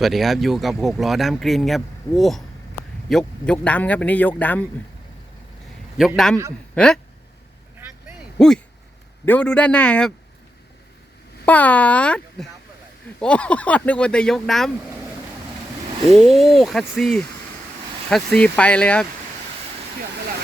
สวัสดีครับอยู่กับหกล้อดำกรีนครับโอ้ยกยกดำครับอันนี้ยกดำยกดำฮะอุ้ยเดี๋ยวมาดูด้านหน้าครับปาดโอ้นึกว่าแต่ยกดำโอ้คัสซีคัสซีไปเลยครับเชื่อมไม่ละ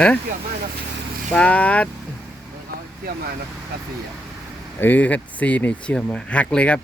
ฮะเชื่อมมากเนาะปาดเขาเชื่อมมาเนาะคัสซีอะเออคัสซีนี่เชื่อมมาหักเลยครับ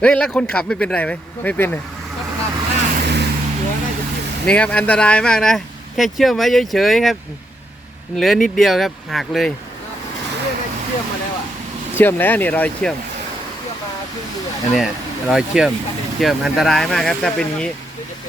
เฮ้ยแล้วคนขับไม่เป็นไรไหมไม่เป็นเลยก็ทำหน้าหัวน่าจะทิ่มนี่ครับอันตรายมากนะ แค่เชื่อมไว้เฉยๆครับ เหลือนิดเดียวครับหักเลยเรื่องนี้เชื่อมมาแล้วอะเชื่อมแล้วนี่รอยเชื่อมเชื่อมมาครึ่งเดือนอันเนี้ยรอยเชื่อมเชื่อมอันตรายมากครับ ถ้าเป็นอย่างนี้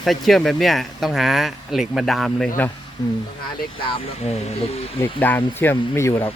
ถ้าเชื่อมแบบเนี้ยต้องหาเหล็กมาดามเลยเนาะอืมต้องหาเล็กดามเนาะเออเหล็กเหล็กดามเชื่อมไม่อยู่หรอก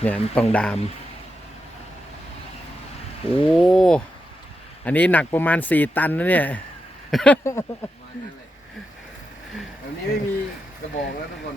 เนี่ยมันต้องดาม โอ้ อันนี้หนักประมาณสี่ตันนะเนี่ย ประมาณนั้นเลยอันนี้ไม่มีกระบอกแล้วทุกคน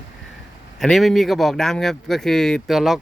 อันนี้ไม่มีกระบอกดามครับ ก็คือตัวล็อก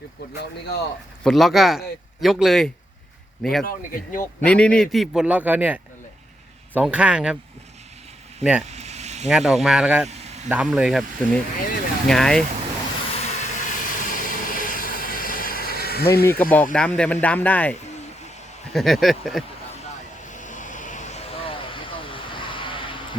คือปลดล็อกนี่ก็ปลดล็อกก็เลยยกเลย นี่ครับ ปลดล็อกนี่ก็ยกนี่นี่นี่ที่ปลดล็อกเขาเนี่ยนั่นแหละสองข้างครับ เนี่ย งัดออกมาแล้วก็ดำเลยครับ ตัวนี้หายได้เลยหงาย ไม่มีกระบอกดำแต่มันดำได้จ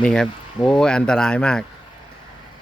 นี่ครับ โอ้ยอันตรายมาก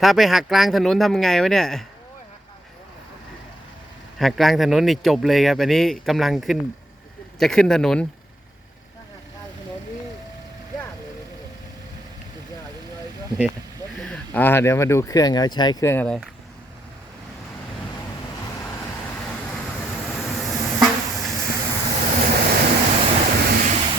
ถ้าไปหักกลางถนนทำไงวะเนี่ย หักกลางถนนนี่จบเลยครับ อันนี้กำลังขึ้น จะขึ้นถนนถ้าหากการถนนนี้ยากเลยนะทุกคนสุดยอดยังไงก็เนี่ยรถมันจะอ่าเดี๋ยวมาดูเครื่องเขาใช้เครื่องอะไร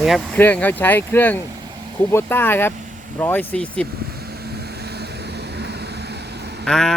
นี่ครับ เครื่องเขาใช้เครื่องคูโบต้าครับร้อยสี่สิบ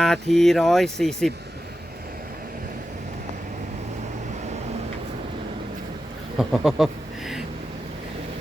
RT ร้อยสี่สิบ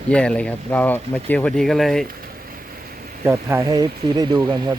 แย่เลยครับ เรามาเจอพอดีก็เลย จอดถ่ายให้ FC ได้ดูกันครับ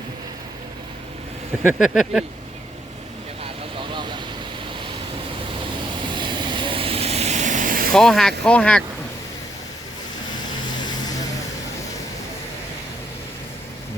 คอหักคอหัก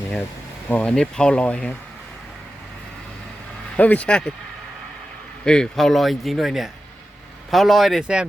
นี่ครับอ๋ออันนี้เผาลอยครับเฮ้ยไม่ใช่ เออเผาลอยจริงๆด้วยเนี่ยเผาลอยเดี๋ยแซม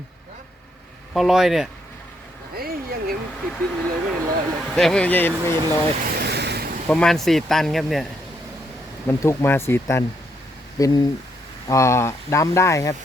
เผาลอยเนี่ยเฮ้ยยังเห็นติดดินอยู่เลยไม่เห็นเลยเลยแต่ไม่เย็นไม่เย็นลอย ประมาณสี่ตันครับเนี่ย มันทุกมาสี่ตัน เป็นอ่าดำได้ครับ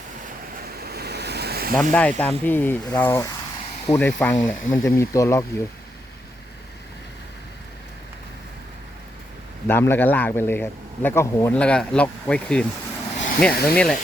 ดำได้ตามที่เราพูดในฟังแหละมันจะมีตัวล็อกอยู่ ดำแล้วก็ลากไปเลยครับ แล้วก็โหนแล้วก็ล็อกไว้คืน เนี่ยตรงนี้แหละ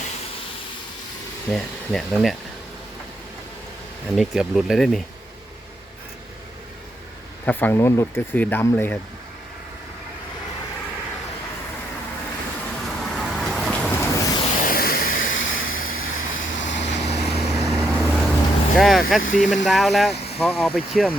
เนี่ยเนี่ยตรงเนี้ย อันนี้เกือบหลุดเลยได้นี่ ถ้าฝั่งโน้นหลุดก็คือดำเลยครับก็คัดซีมันดาวแล้ว พอเอาไปเชื่อม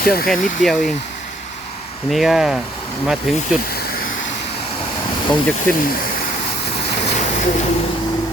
เชื่อมแค่นิดเดียวเอง ทีนี้ก็มาถึงจุด คงจะขึ้น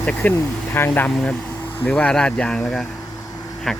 จะขึ้นทางดำครับ หรือว่าราดยางแล้วก็ หัก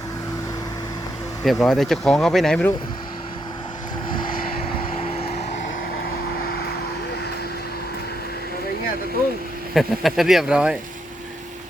เรียบร้อยแต่เจ้าของเขาไปไหนไม่รู้อะไรเงี้ยตะตุ้งเรียบร้อย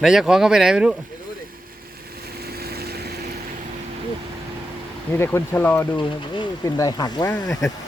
นายเจ้าของเขาไปไหนไม่รู้ ม่รู้ดิมีแต่คนชะลอดูครับเอ้ยเป็นไรหักว่า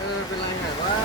เออเป็นไรไงว่า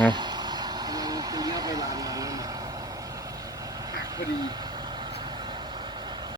อะ กำลังจะเลี้ยวไปร้านนั้นหักพอดี